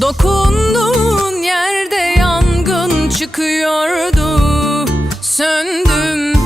Dokunduğun yerde yangın çıkıyordu. Söndüm.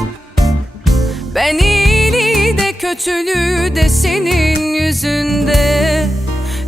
Ben iyiliği de kötülüğü de senin yüzünde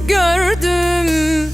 gördüm.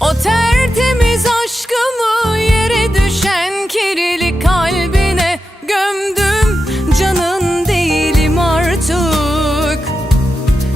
O tertemiz aşkımı yere düşen kirli kalbine gömdüm. Canın değilim artık.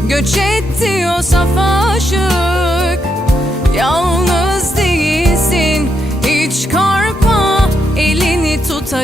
Göç etti o saf aşık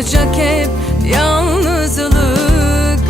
Tutacak hep yalnızlık.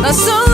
Nasıl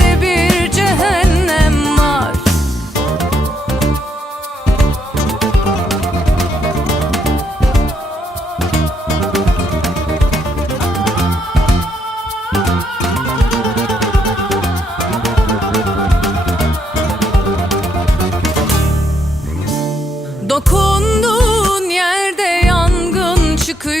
yangın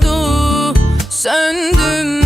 çıkıyordu Söndüm.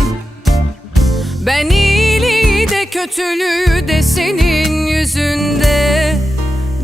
Ben iyiliği de kötülüğü de senin yüzünde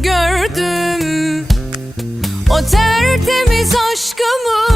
gördüm. O tertemiz aşkımı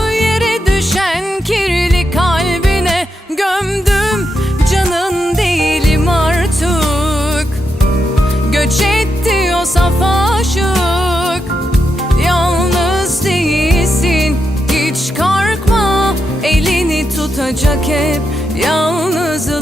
Olacak hep yalnızlık.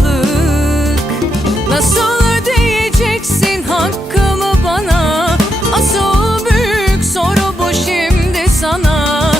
Nasıl olur diyeceksin hakkımı bana? Asıl büyük soru bu şimdi sana.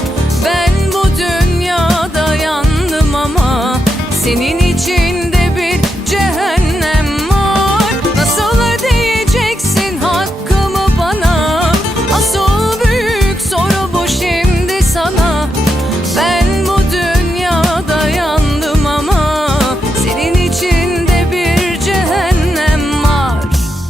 Ben bu dünyada yandım ama Senin için